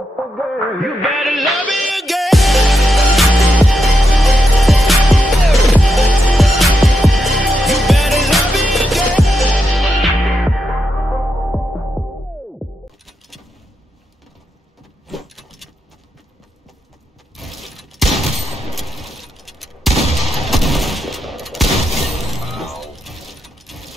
You got